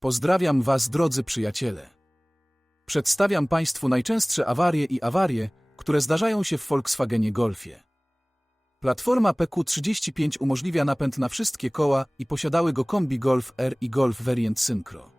Pozdrawiam Was, drodzy przyjaciele. Przedstawiam Państwu najczęstsze awarie i awarie, które zdarzają się w Volkswagenie Golfie. Platforma PQ35 umożliwia napęd na wszystkie koła i posiadały go kombi Golf R i Golf Variant Synchro.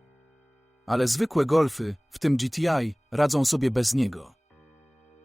Ale zwykłe Golfy, w tym GTI, radzą sobie bez niego.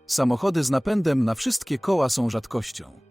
Samochody z napędem na wszystkie koła są rzadkością.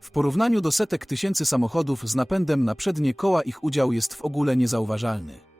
W porównaniu do setek tysięcy samochodów z napędem na przednie koła ich udział jest w ogóle niezauważalny.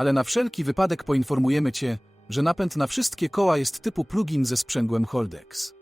Ale na wszelki wypadek poinformujemy Cię, że napęd na wszystkie koła jest typu plugin ze sprzęgłem Holdex.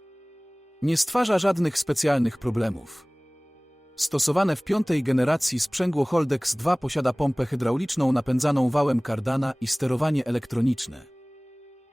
Nie stwarza żadnych specjalnych problemów. Stosowane w piątej generacji sprzęgło Holdex 2 posiada pompę hydrauliczną napędzaną wałem Cardana i sterowanie elektroniczne.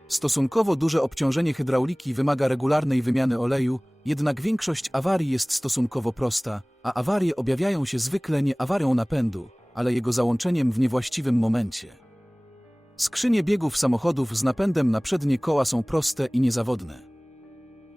Stosunkowo duże obciążenie hydrauliki wymaga regularnej wymiany oleju, jednak większość awarii jest stosunkowo prosta, a awarie objawiają się zwykle nie awarią napędu, ale jego załączeniem w niewłaściwym momencie. Skrzynie biegów samochodów z napędem na przednie koła są proste i niezawodne.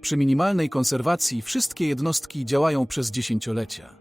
Przy minimalnej konserwacji wszystkie jednostki działają przez dziesięciolecia.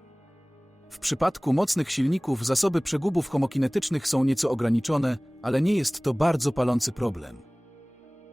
W przypadku mocnych silników zasoby przegubów homokinetycznych są nieco ograniczone, ale nie jest to bardzo palący problem.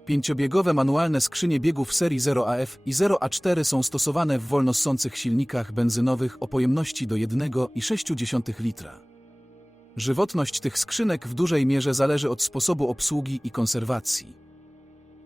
Pięciobiegowe manualne skrzynie biegów serii 0AF i 0A4 są stosowane w wolnossących silnikach benzynowych o pojemności do 1,6 litra. Żywotność tych skrzynek w dużej mierze zależy od sposobu obsługi i konserwacji.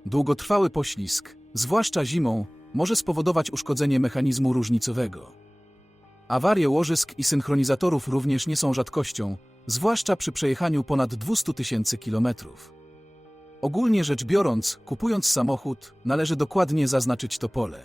Długotrwały poślizg, zwłaszcza zimą, może spowodować uszkodzenie mechanizmu różnicowego. Awarie łożysk i synchronizatorów również nie są rzadkością, zwłaszcza przy przejechaniu ponad 200 tysięcy kilometrów. Ogólnie rzecz biorąc, kupując samochód, należy dokładnie zaznaczyć to pole.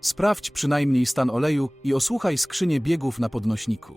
Sprawdź przynajmniej stan oleju i osłuchaj skrzynię biegów na podnośniku.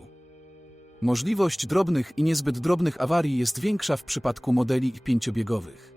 Możliwość drobnych i niezbyt drobnych awarii jest większa w przypadku modeli pięciobiegowych.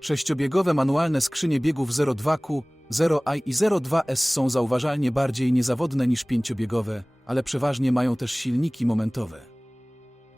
Sześciobiegowe manualne skrzynie biegów 02Q, 0i i 02S są zauważalnie bardziej niezawodne niż pięciobiegowe, ale przeważnie mają też silniki momentowe.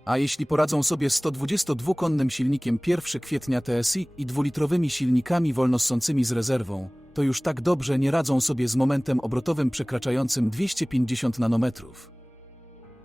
A jeśli poradzą sobie 122-konnym silnikiem 1 kwietnia TSI i dwulitrowymi silnikami wolnossącymi z rezerwą, to już tak dobrze nie radzą sobie z momentem obrotowym przekraczającym 250 nanometrów.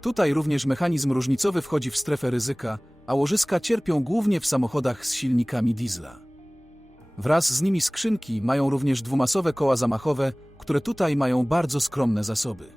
Tutaj również mechanizm różnicowy wchodzi w strefę ryzyka, a łożyska cierpią głównie w samochodach z silnikami diesla. Wraz z nimi skrzynki mają również dwumasowe koła zamachowe, które tutaj mają bardzo skromne zasoby.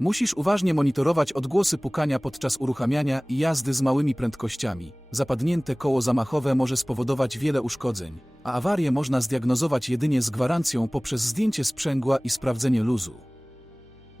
Musisz uważnie monitorować odgłosy pukania podczas uruchamiania i jazdy z małymi prędkościami. Zapadnięte koło zamachowe może spowodować wiele uszkodzeń, a awarię można zdiagnozować jedynie z gwarancją poprzez zdjęcie sprzęgła i sprawdzenie luzu.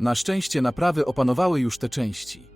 Na szczęście naprawy opanowały już te części.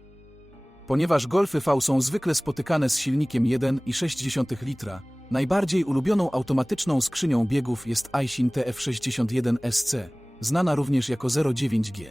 Ponieważ Golfy V są zwykle spotykane z silnikiem 1,6 litra, najbardziej ulubioną automatyczną skrzynią biegów jest Aisin TF61SC, znana również jako 09G.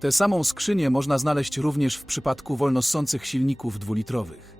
Tę samą skrzynię można znaleźć również w przypadku wolnossących silników dwulitrowych.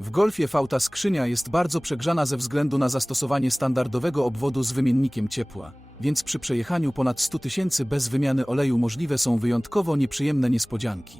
W Golfie V ta skrzynia jest bardzo przegrzana ze względu na zastosowanie standardowego obwodu z wymiennikiem ciepła, więc przy przejechaniu ponad 100 tysięcy bez wymiany oleju możliwe są wyjątkowo nieprzyjemne niespodzianki.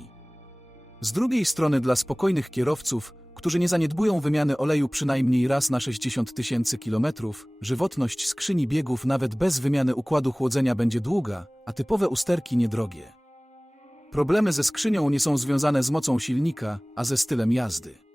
Z drugiej strony dla spokojnych kierowców, którzy nie zaniedbują wymiany oleju przynajmniej raz na 60 tysięcy kilometrów, żywotność skrzyni biegów nawet bez wymiany układu chłodzenia będzie długa, a typowe usterki niedrogie. Problemy ze skrzynią nie są związane z mocą silnika, a ze stylem jazdy.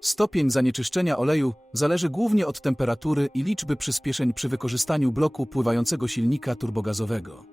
Stopień zanieczyszczenia oleju zależy głównie od temperatury i liczby przyspieszeń przy wykorzystaniu bloku pływającego silnika turbogazowego.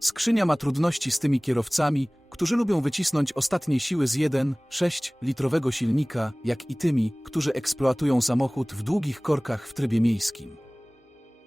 Skrzynia ma trudności z tymi kierowcami, którzy lubią wycisnąć ostatnie siły z 1,6 litrowego silnika, jak i tymi, którzy eksploatują samochód w długich korkach w trybie miejskim.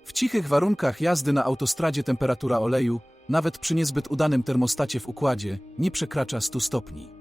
W cichych warunkach jazdy na autostradzie temperatura oleju, nawet przy niezbyt udanym termostacie w układzie, nie przekracza 100 stopni.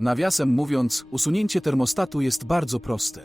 Nawiasem mówiąc, usunięcie termostatu jest bardzo proste.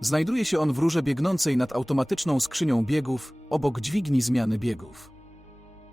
Znajduje się on w rurze biegnącej nad automatyczną skrzynią biegów, obok dźwigni zmiany biegów.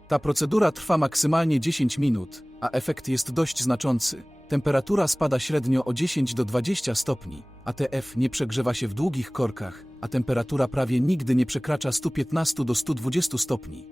Ta procedura trwa maksymalnie 10 minut, a efekt jest dość znaczący. Temperatura spada średnio o 10 do 20 stopni, ATF nie przegrzewa się w długich korkach, a temperatura prawie nigdy nie przekracza 115 do 120 stopni.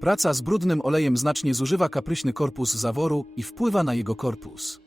Praca z brudnym olejem znacznie zużywa kapryśny korpus zaworu i wpływa na jego korpus.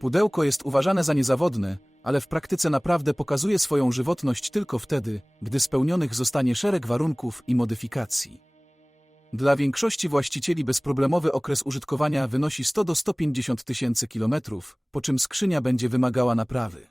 Pudełko jest uważane za niezawodne, ale w praktyce naprawdę pokazuje swoją żywotność tylko wtedy, gdy spełnionych zostanie szereg warunków i modyfikacji. Dla większości właścicieli bezproblemowy okres użytkowania wynosi 100 do 150 tysięcy kilometrów, po czym skrzynia będzie wymagała naprawy.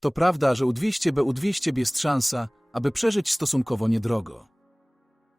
To prawda, że u 200B u 200B jest szansa, aby przeżyć stosunkowo niedrogo.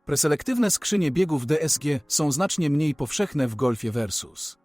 Preselektywne skrzynie biegów DSG są znacznie mniej powszechne w Golfie Versus.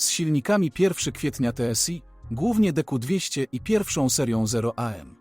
Z silnikami 1 kwietnia TSI, głównie DQ200 i pierwszą serią 0AM.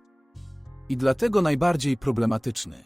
I dlatego najbardziej problematyczny.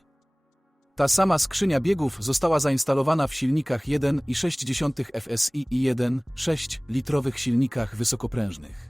Ta sama skrzynia biegów została zainstalowana w silnikach 1,6 FSI i 1,6 litrowych silnikach wysokoprężnych.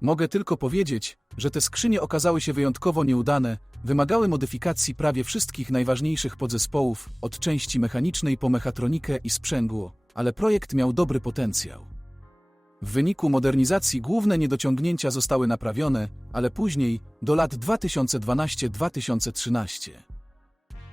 Mogę tylko powiedzieć, że te skrzynie okazały się wyjątkowo nieudane, wymagały modyfikacji prawie wszystkich najważniejszych podzespołów, od części mechanicznej po mechatronikę i sprzęgło, ale projekt miał dobry potencjał. W wyniku modernizacji główne niedociągnięcia zostały naprawione, ale później, do lat 2012-2013.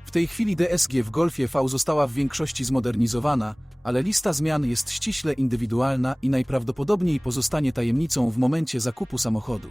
W tej chwili DSG w Golfie V została w większości zmodernizowana, ale lista zmian jest ściśle indywidualna i najprawdopodobniej pozostanie tajemnicą w momencie zakupu samochodu.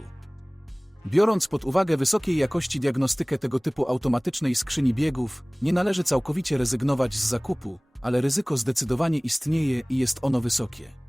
Biorąc pod uwagę wysokiej jakości diagnostykę tego typu automatycznej skrzyni biegów, nie należy całkowicie rezygnować z zakupu, ale ryzyko zdecydowanie istnieje i jest ono wysokie.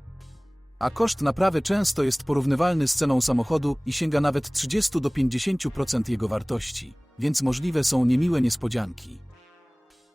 A koszt naprawy często jest porównywalny z ceną samochodu i sięga nawet 30 do 50% jego wartości, więc możliwe są niemiłe niespodzianki.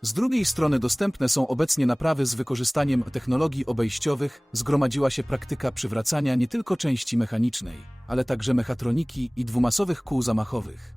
Z drugiej strony dostępne są obecnie naprawy z wykorzystaniem technologii obejściowych, zgromadziła się praktyka przywracania nie tylko części mechanicznej, ale także mechatroniki i dwumasowych kół zamachowych.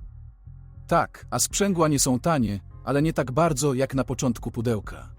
Tak, a sprzęgła nie są tanie, ale nie tak bardzo jak na początku pudełka.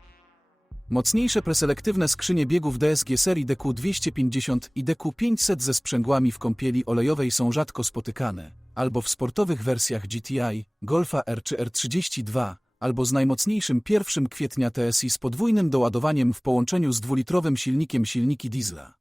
Mocniejsze preselektywne skrzynie biegów DSG serii DQ250 i DQ500 ze sprzęgłami w kąpieli olejowej są rzadko spotykane, albo w sportowych wersjach GTI, Golfa R czy R32, albo z najmocniejszym 1 kwietnia TSI z podwójnym doładowaniem w połączeniu z dwulitrowym silnikiem silniki diesla.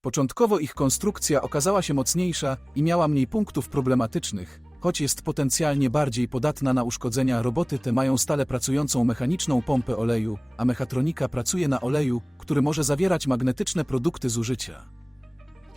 Początkowo ich konstrukcja okazała się mocniejsza i miała mniej punktów problematycznych, choć jest potencjalnie bardziej podatna na uszkodzenia. Roboty te mają stale pracującą mechaniczną pompę oleju, a mechatronika pracuje na oleju, który może zawierać magnetyczne produkty zużycia.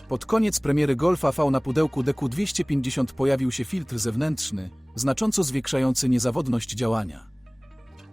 Pod koniec premiery Golfa V na pudełku DQ250 pojawił się filtr zewnętrzny, znacząco zwiększający niezawodność działania.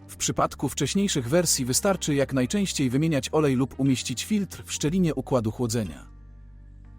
W przypadku wcześniejszych wersji wystarczy jak najczęściej wymieniać olej lub umieścić filtr w szczelinie układu chłodzenia.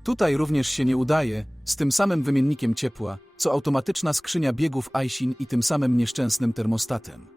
Tutaj również się nie udaje, z tym samym wymiennikiem ciepła, co automatyczna skrzynia biegów Aisin i tym samym nieszczęsnym termostatem.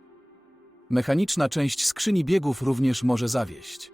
Mechaniczna część skrzyni biegów również może zawieść.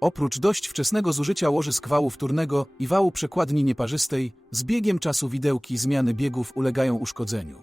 Oprócz dość wczesnego zużycia łożysk wału wtórnego i wału przekładni nieparzystej, z biegiem czasu widełki zmiany biegów ulegają uszkodzeniu.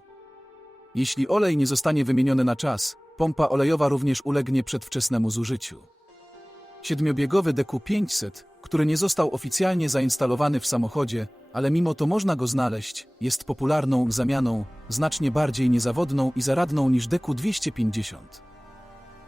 Jeśli olej nie zostanie wymieniony na czas, pompa olejowa również ulegnie przedwczesnemu zużyciu. Siedmiobiegowy DQ500, który nie został oficjalnie zainstalowany w samochodzie, ale mimo to można go znaleźć, jest popularną zamianą, znacznie bardziej niezawodną i zaradną niż DQ250.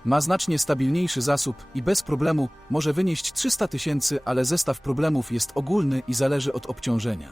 Ma znacznie stabilniejszy zasób i bez problemu może wynieść 300 tysięcy, ale zestaw problemów jest ogólny i zależy od obciążenia.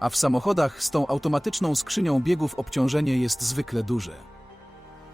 A w samochodach z tą automatyczną skrzynią biegów obciążenie jest zwykle duże.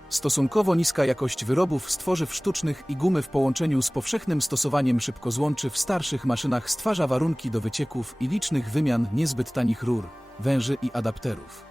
Stosunkowo niska jakość wyrobów z tworzyw sztucznych i gumy w połączeniu z powszechnym stosowaniem szybkozłączy w starszych maszynach stwarza warunki do wycieków i licznych wymian niezbyt tanich rur, węży i adapterów.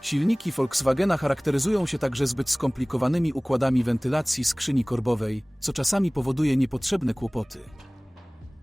Silniki Volkswagena charakteryzują się także zbyt skomplikowanymi układami wentylacji skrzyni korbowej, co czasami powoduje niepotrzebne kłopoty.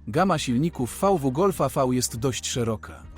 Gama silników VW Golfa V jest dość szeroka.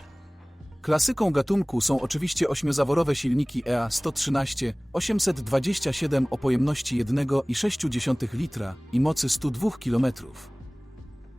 Klasyką gatunku są oczywiście ośmiozaworowe silniki E EA 113 827 o pojemności 1,6 litra i mocy 102 km.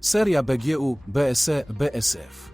Seria BGU, BSE, BSF.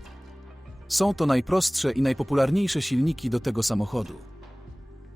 Są to najprostsze i najpopularniejsze silniki do tego samochodu.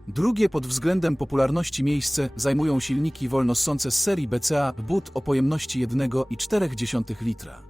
Drugie pod względem popularności miejsce zajmują silniki wolnossące z serii BCA BUT o pojemności 1,4 litra.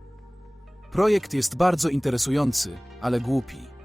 Projekt jest bardzo interesujący, ale głupi.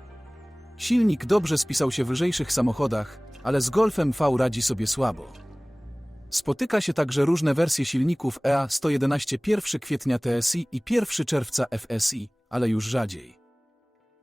Silnik dobrze spisał się w lżejszych samochodach, ale z Golfem V radzi sobie słabo. Spotyka się także różne wersje silników EA 111 1 kwietnia TSI i 1 czerwca FSI, ale już rzadziej.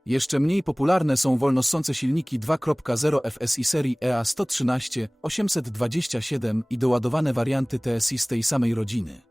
Jeszcze mniej popularne są wolnossące silniki 2.0 FSI serii EA 113 827 i doładowane warianty TSI z tej samej rodziny.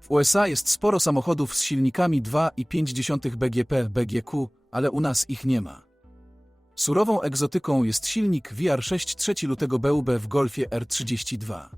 W USA jest sporo samochodów z silnikami 2,5 BGP BGQ, ale u nas ich nie ma. Surową egzotyką jest silnik VR6 3 lutego BUB w Golfie R32.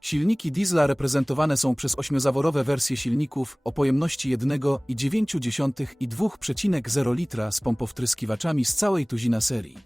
Silniki diesla reprezentowane są przez ośmiozaworowe wersje silników o pojemności 1,9 i 2,0 litra z pompowtryskiwaczami z całej tuzina serii.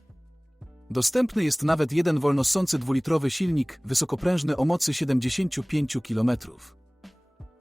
Dostępny jest nawet jeden wolnossący dwulitrowy silnik wysokoprężny o mocy 75 km.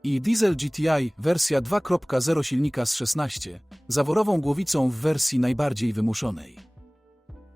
I diesel GTI wersja 2.0 silnika z 16 zaworową głowicą w wersji najbardziej wymuszonej.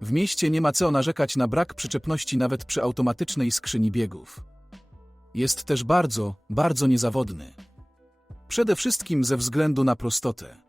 W mieście nie ma co narzekać na brak przyczepności nawet przy automatycznej skrzyni biegów. Jest też bardzo, bardzo niezawodny. Przede wszystkim ze względu na prostotę.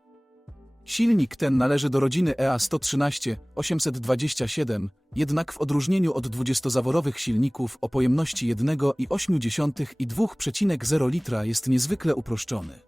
Silnik ten należy do rodziny E EA 113 827, jednak w odróżnieniu od 20-zaworowych silników o pojemności 1,8 i 2,0 litra jest niezwykle uproszczony.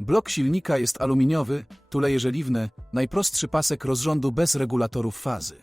Blok silnika jest aluminiowy, tuleje żeliwne, najprostszy pasek rozrządu bez regulatorów fazy.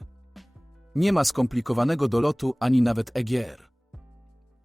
Nie ma skomplikowanego dolotu ani nawet EGR.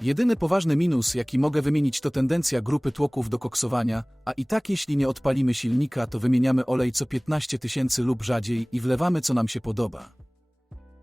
Jedyny poważny minus, jaki mogę wymienić, to tendencja grupy tłoków do koksowania, a i tak jeśli nie odpalimy silnika, to wymieniamy olej co 15 tysięcy lub rzadziej i wlewamy co nam się podoba.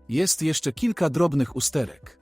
Jest jeszcze kilka drobnych usterek.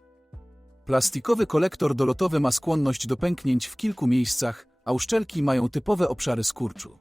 Plastikowy kolektor dolotowy ma skłonność do pęknięć w kilku miejscach, a uszczelki mają typowe obszary skurczu.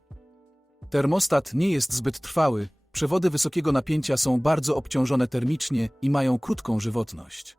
Termostat nie jest zbyt trwały, przewody wysokiego napięcia są bardzo obciążone termicznie i mają krótką żywotność.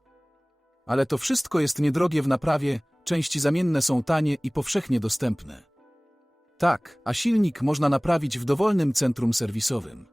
Ale to wszystko jest niedrogie w naprawie, części zamienne są tanie i powszechnie dostępne. Tak, a silnik można naprawić w dowolnym centrum serwisowym.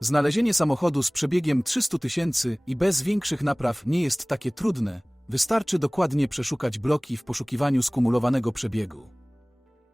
Znalezienie samochodu z przebiegiem 300 tysięcy i bez większych napraw nie jest takie trudne, wystarczy dokładnie przeszukać bloki w poszukiwaniu skumulowanego przebiegu.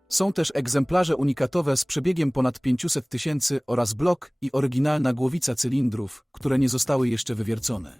Są też egzemplarze unikatowe z przebiegiem ponad 500 tysięcy oraz blok i oryginalna głowica cylindrów, które nie zostały jeszcze wywiercone.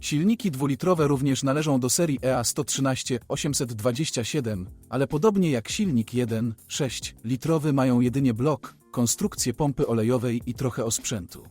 Silniki dwulitrowe również należą do serii E EA 113 827, ale podobnie jak silnik 1.6 litrowy mają jedynie blok, konstrukcję pompy olejowej i trochę osprzętu.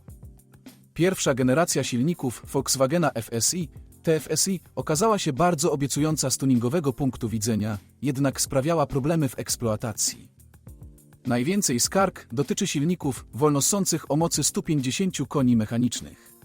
Pierwsza generacja silników Volkswagena FSI, TFSI, okazała się bardzo obiecująca z tuningowego punktu widzenia, jednak sprawiała problemy w eksploatacji. Najwięcej skarg dotyczy silników wolnossących o mocy 150 koni mechanicznych.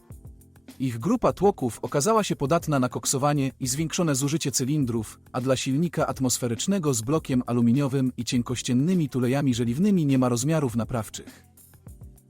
Ich grupa tłoków okazała się podatna na koksowanie i zwiększone zużycie cylindrów, a dla silnika atmosferycznego z blokiem aluminiowym i cienkościennymi tulejami żeliwnymi nie ma rozmiarów naprawczych.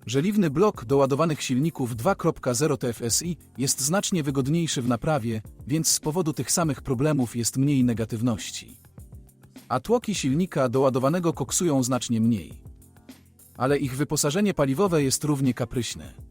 Żeliwny blok doładowanych silników 2.0 TFSI jest znacznie wygodniejszy w naprawie, więc z powodu tych samych problemów jest mniej negatywności. A tłoki silnika doładowanego koksują znacznie mniej. Ale ich wyposażenie paliwowe jest równie kapryśne.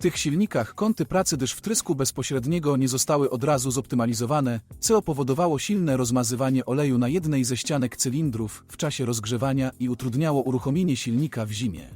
Tych silnikach kąty pracy dysz wtrysku bezpośredniego nie zostały od razu zoptymalizowane, co powodowało silne rozmazywanie oleju na jednej ze ścianek cylindrów w czasie rozgrzewania i utrudniało uruchomienie silnika w zimie.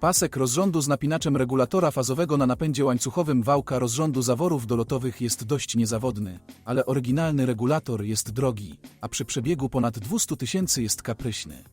Pasek rozrządu z napinaczem regulatora fazowego na napędzie łańcuchowym wałka rozrządu zaworów dolotowych jest dość niezawodny, ale oryginalny regulator jest drogi, a przy przebiegu ponad 200 tysięcy jest kapryśny.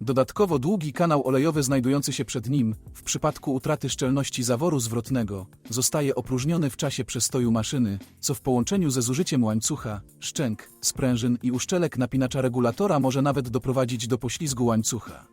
Dodatkowo długi kanał olejowy znajdujący się przed nim, w przypadku utraty szczelności zaworu zwrotnego, zostaje opróżniony w czasie przestoju maszyny, co w połączeniu ze zużyciem łańcucha, szczęk, sprężyn i uszczelek napinacza regulatora może nawet doprowadzić do poślizgu łańcucha.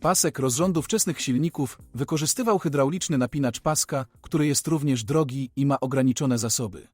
Pasek rozrządu wczesnych silników wykorzystywał hydrauliczny napinacz paska, który jest również drogi i ma ograniczone zasoby.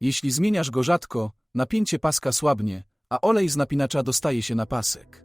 Jeśli zmieniasz go rzadko, napięcie paska słabnie, a olej z napinacza dostaje się na pasek.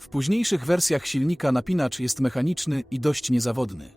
W późniejszych wersjach silnika napinacz jest mechaniczny i dość niezawodny.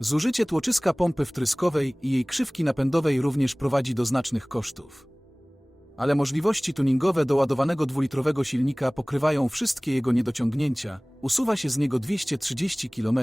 Zużycie tłoczyska pompy wtryskowej i jej krzywki napędowej również prowadzi do znacznych kosztów. Ale możliwości tuningowe doładowanego dwulitrowego silnika pokrywają wszystkie jego niedociągnięcia, usuwa się z niego 230 km.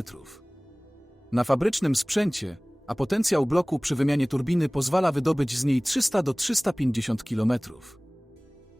Na fabrycznym sprzęcie, a potencjał bloku przy wymianie turbiny pozwala wydobyć z niej 300 do 350 km.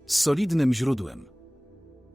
Z solidnym źródłem.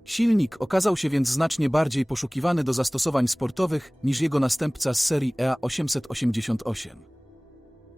Silnik okazał się więc znacznie bardziej poszukiwany do zastosowań sportowych niż jego następca z serii E EA 888.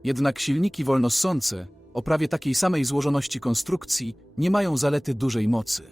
Jednak silniki wolnossące, o prawie takiej samej złożoności konstrukcji, nie mają zalety dużej mocy.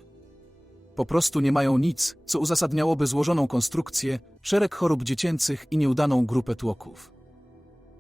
Po prostu nie mają nic, co uzasadniałoby złożoną konstrukcję, szereg chorób dziecięcych i nieudaną grupę tłoków.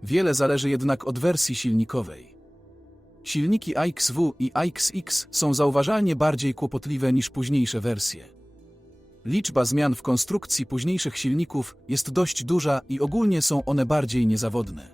Wiele zależy jednak od wersji silnikowej. Silniki AXW i AXX są zauważalnie bardziej kłopotliwe niż późniejsze wersje. Liczba zmian w konstrukcji późniejszych silników jest dość duża i ogólnie są one bardziej niezawodne.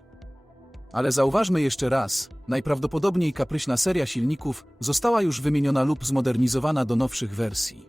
Ale zauważmy jeszcze raz, najprawdopodobniej kapryśna seria silników została już wymieniona lub zmodernizowana do nowszych wersji.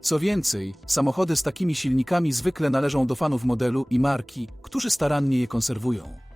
Co więcej, samochody z takimi silnikami zwykle należą do fanów modelu i marki, którzy starannie je konserwują.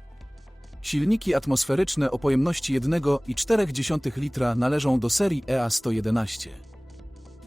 Silniki atmosferyczne o pojemności 1,4 litra należą do serii E EA111.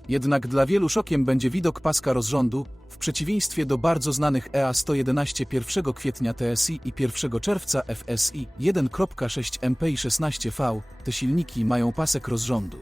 Jednak dla wielu szokiem będzie widok paska rozrządu, w przeciwieństwie do bardzo znanych E EA111 1 kwietnia TSI i 1 czerwca FSI 1.6 MP i 16V, te silniki mają pasek rozrządu.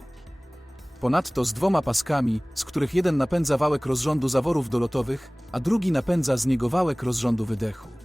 Ponadto z dwoma paskami, z których jeden napędza wałek rozrządu zaworów dolotowych, a drugi napędza z niego wałek rozrządu wydechu.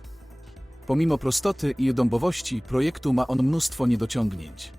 Pomimo prostoty i dąbowości projektu ma on mnóstwo niedociągnięć.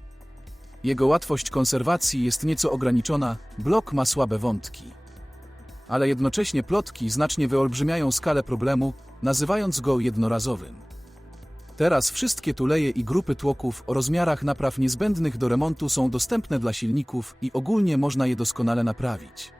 Jego łatwość konserwacji jest nieco ograniczona, blok ma słabe wątki. Ale jednocześnie plotki znacznie wyolbrzymiają skalę problemu, nazywając go jednorazowym. Teraz wszystkie tuleje i grupy tłoków o rozmiarach napraw niezbędnych do remontu są dostępne dla silników i ogólnie można je doskonale naprawić.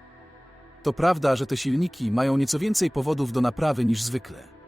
To prawda, że te silniki mają nieco więcej powodów do naprawy niż zwykle.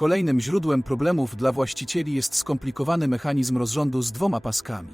Kolejnym źródłem problemów dla właścicieli jest skomplikowany mechanizm rozrządu z dwoma paskami.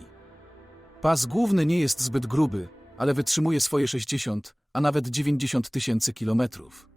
Pas główny nie jest zbyt gruby, ale wytrzymuje swoje 60, a nawet 90 tysięcy kilometrów.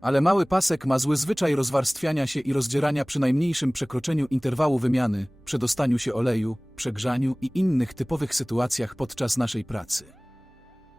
Ale mały pasek ma zły zwyczaj rozwarstwiania się i rozdzierania przy najmniejszym przekroczeniu interwału wymiany, przedostaniu się oleju, przegrzaniu i innych typowych sytuacjach podczas naszej pracy.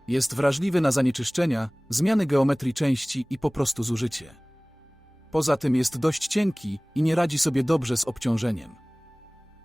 Jest wrażliwy na zanieczyszczenia, zmiany geometrii części i po prostu zużycie. Poza tym jest dość cienki i nie radzi sobie dobrze z obciążeniem.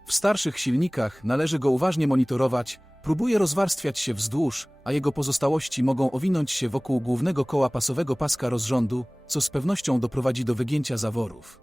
W starszych silnikach należy go uważnie monitorować, próbuje rozwarstwiać się wzdłuż, a jego pozostałości mogą owinąć się wokół głównego koła pasowego paska rozrządu, co z pewnością doprowadzi do wygięcia zaworów.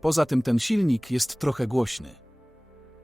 Poza tym ten silnik jest trochę głośny.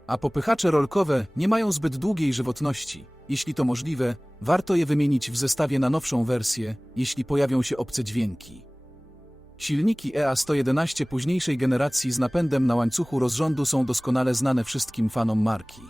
A popychacze rolkowe nie mają zbyt długiej żywotności. Jeśli to możliwe, warto je wymienić w zestawie na nowszą wersję, jeśli pojawią się obce dźwięki. Silniki E EA111 późniejszej generacji z napędem na łańcuchu rozrządu są doskonale znane wszystkim fanom marki.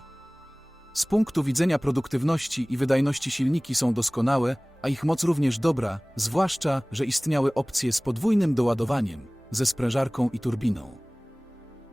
Z punktu widzenia produktywności i wydajności silniki są doskonałe, a ich moc również dobra, zwłaszcza, że istniały opcje z podwójnym doładowaniem, ze sprężarką i turbiną.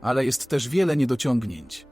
Ale jest też wiele niedociągnięć.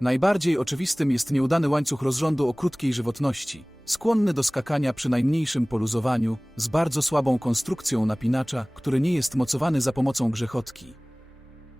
Najbardziej oczywistym jest nieudany łańcuch rozrządu o krótkiej żywotności, skłonny do skakania przy najmniejszym poluzowaniu, z bardzo słabą konstrukcją napinacza, który nie jest mocowany za pomocą grzechotki.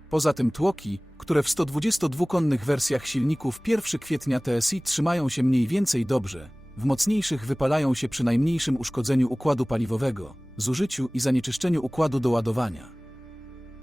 Poza tym tłoki, które w 122-konnych wersjach silników 1 kwietnia TSI trzymają się mniej więcej dobrze, w mocniejszych wypalają się przy najmniejszym uszkodzeniu układu paliwowego, zużyciu i zanieczyszczeniu układu do ładowania.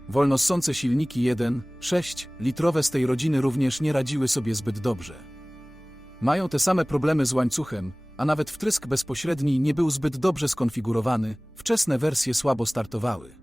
Wolnossące silniki 1,6 litrowe z tej rodziny również nie radziły sobie zbyt dobrze. Mają te same problemy z łańcuchem, a nawet wtrysk bezpośredni nie był zbyt dobrze skonfigurowany, wczesne wersje słabo startowały.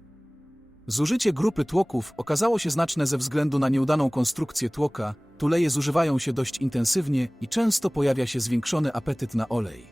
Zużycie grupy tłoków okazało się znaczne ze względu na nieudaną konstrukcję tłoka, tuleje zużywają się dość intensywnie i często pojawia się zwiększony apetyt na olej.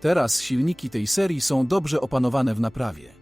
Teraz silniki tej serii są dobrze opanowane w naprawie.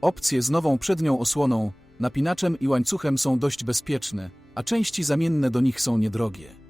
Opcje z nową przednią osłoną, napinaczem i łańcuchem są dość bezpieczne, a części zamienne do nich są niedrogie.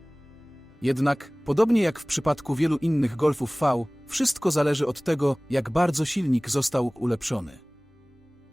Jednak, podobnie jak w przypadku wielu innych Golfów V, wszystko zależy od tego, jak bardzo silnik został ulepszony.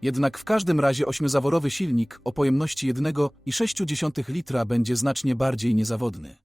Jednak w każdym razie ośmiozaworowy silnik o pojemności 1,6 litra będzie znacznie bardziej niezawodny.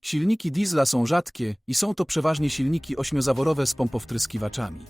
Silniki diesla są rzadkie i są to przeważnie silniki ośmiozaworowe z pompowtryskiwaczami.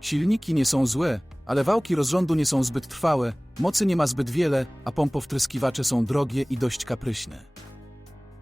Silniki nie są złe, ale wałki rozrządu nie są zbyt trwałe, mocy nie ma zbyt wiele, a pompowtryskiwacze są drogie i dość kapryśne.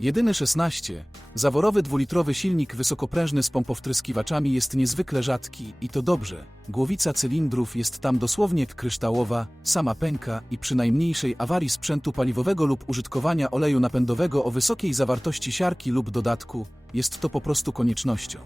Jedyny 16, zaworowy dwulitrowy silnik wysokoprężny z pompowtryskiwaczami jest niezwykle rzadki i to dobrze. Głowica cylindrów jest tam dosłownie kryształowa, sama pęka i przy najmniejszej awarii sprzętu paliwowego lub użytkowania oleju napędowego o wysokiej zawartości siarki lub dodatku, jest to po prostu koniecznością.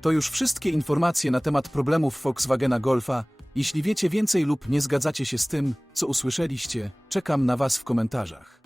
To już wszystkie informacje na temat problemów Volkswagena Golfa. Jeśli wiecie więcej lub nie zgadzacie się z tym, co usłyszeliście, czekam na Was w komentarzach.